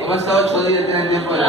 ¿Cómo está ocho días? ¿Tienen tiempo de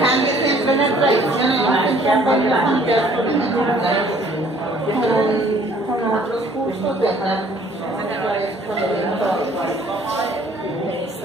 Cambia siempre la tradición, con, con otros cursos de acá.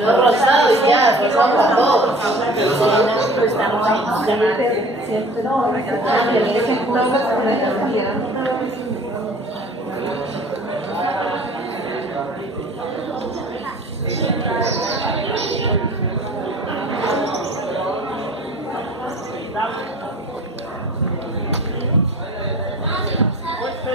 Lo rosado para todos. Siempre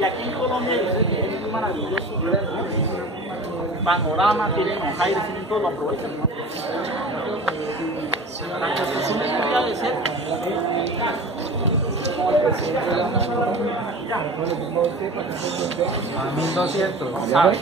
Y aquí en Colombia es muy maravilloso. Panorama, tienen los aires, tienen todo, lo aprovechan. ¿no? La construcción debería de ser. A 1200. ¿sabes?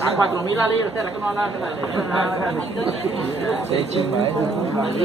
A 4.000 la libra, ¿será que no habla de la ¿eh?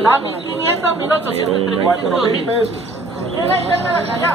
La 1.500, 1.800, entre 1.500 y 2.000. Es la interna de allá.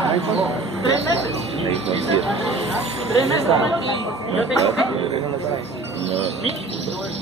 Tres meses. Tres meses. Y yo tengo que.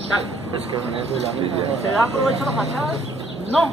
Dale. ¿Se da provecho a la fachada? No.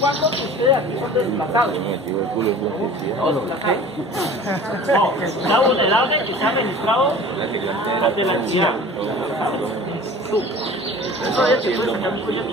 ¿Cuántos de ustedes aquí son desplazados? Desplazados. No, está vulnerable que se ha registrado ante la entidad. Eso es un proyecto.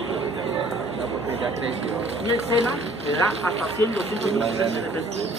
Una escena te da hasta 100, 200 millones de pesos.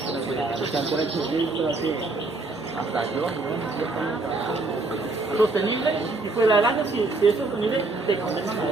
Sostenible y del año, si, es sostenible, te condenan a.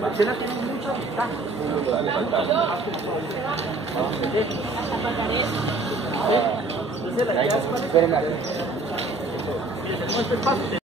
La escena tiene mucha ventaja. La este.